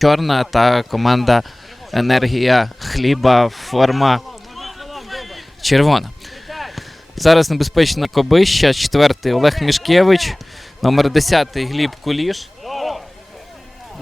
чорна та команда енергія хліба форма червона. Зараз небезпечна Кобища, четвертий Олег Мішкевич, номер 10 Гліб Куліш.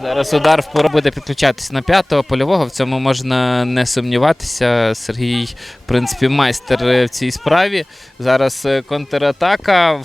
Зараз удар в пору буде підключатися на п'ятого польового. В цьому можна не сумніватися. Сергій, в принципі, майстер е, в цій справі. Зараз е, контратака.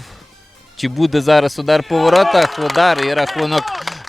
Чи буде зараз удар по воротах? Удар і рахунок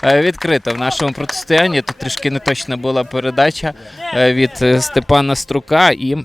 е, відкрито в нашому протистоянні. Тут трішки неточна була передача е, від е, Степана Струка і.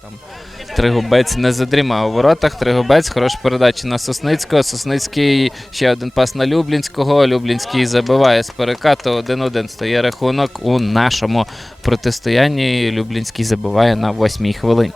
Там Тригубець не задрімав у воротах. Тригубець, хороша передача на Сосницького. Сосницький ще один пас на Люблінського. Люблінський забиває з перекату 1-1. Стає рахунок у нашому протистоянні. Люблінський забиває на восьмій хвилині.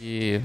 І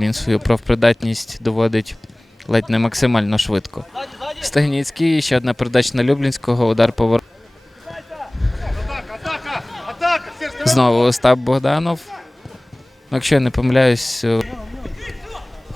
він свою профпридатність доводить ледь не максимально швидко. Стагніцький, ще одна передача на Люблінського, удар повор. Знову Остап Богданов. Ну, Якщо я не помиляюсь, е,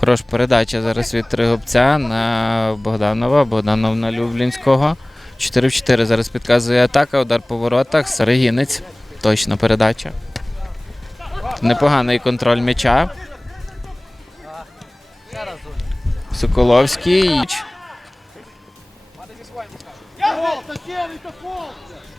хороша передача зараз від Тригубця на Богданова. Богданов на Люблінського. 4 в 4 зараз підказує атака, удар по воротах. Серегінець. Точна передача. Непоганий контроль м'яча. Соколовський.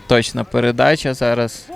Точна передача зараз.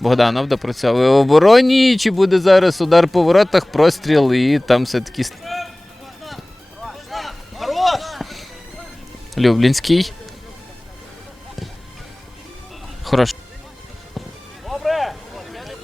Богданов допрацьовує в обороні. Чи буде зараз удар по воротах, простріл і там все-таки. Люблінський.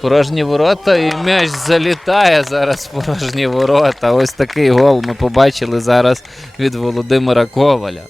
Порожні ворота і м'яч залітає зараз в порожні ворота. Ось такий гол ми побачили зараз від Володимира Коваля.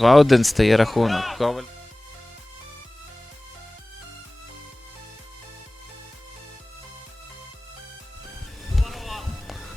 2-1 стає рахунок. Коваль.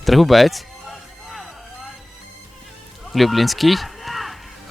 Тригубець. Люблінський.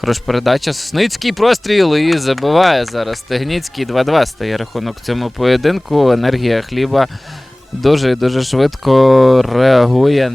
Хорош передача. Сосницький простріл і забиває зараз. Стегніцький 2-2 стає рахунок цьому поєдинку. Енергія хліба дуже дуже швидко реагує.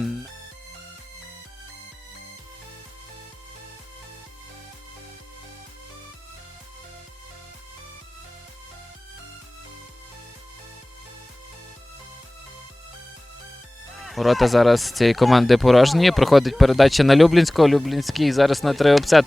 Ворота зараз цієї команди порожні. Проходить передача на Люблінського. Люблінський зараз на три обця.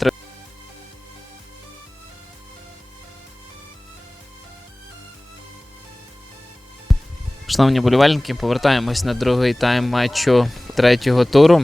Шановні болівальники, повертаємось на другий тайм матчу третього туру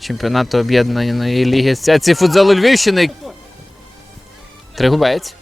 чемпіонату об'єднаної ліги асоціації футзалу Львівщини. Тригубець.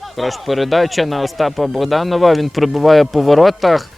Хороша передача на Остапа Богданова. Він прибуває по воротах.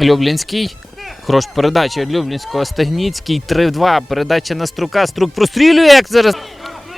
Люблінський. Хороша передача Люблінського. Стегніцький 3-2. Передача на струка. Струк прострілює, як зараз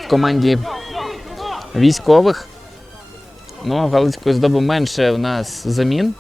в команді військових. Ну, Галицької здоби менше в нас замін.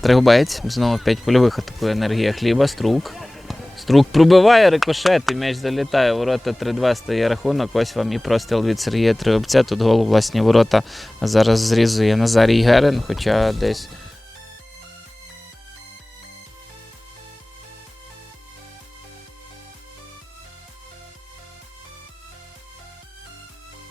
Тригубець. Знову 5 польових атакує енергія хліба. Струк. Струк пробиває рикошет, і м'яч залітає. Ворота 3-2 стає рахунок. Ось вам і простріл від Сергія Триобця. Тут гол власні ворота зараз зрізує Назарій Герен, хоча десь.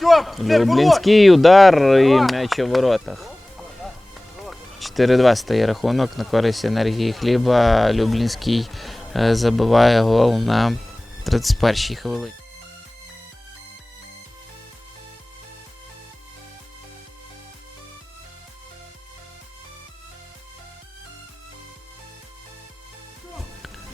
Тьом! Люблінський удар і м'яч у воротах. 4-2 стає рахунок на користь енергії хліба. Люблінський е, забиває гол на 31-й хвилині.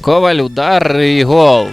Коваль, удар і гол.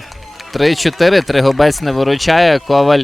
3-4. Тригобець не виручає. Коваль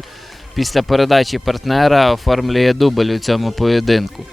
після передачі партнера оформлює дубль у цьому поєдинку.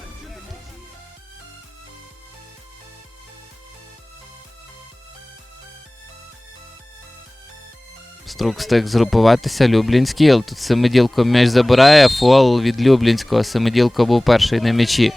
Струк встиг згрупуватися. Люблінський. Тут Семиділко м'яч забирає. Фол від Люблінського. Семиділко був перший на м'ячі.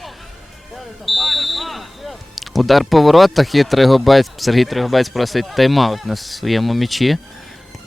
Удар по воротах і Тригобець. Сергій Тригобець просить тайм-аут на своєму м'ячі.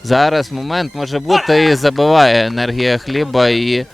Зараз момент може бути і забиває енергія хліба і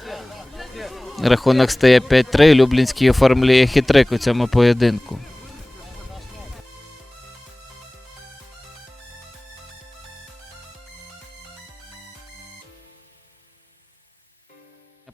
рахунок стає 5-3. Люблінський оформлює хитрик у цьому поєдинку.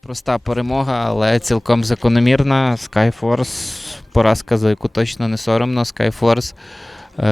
Проста перемога, але цілком закономірна. Skyforce, поразка, за яку точно не соромно. Skyforce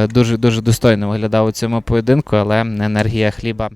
дуже дуже достойно виглядав у цьому поєдинку, але енергія хліба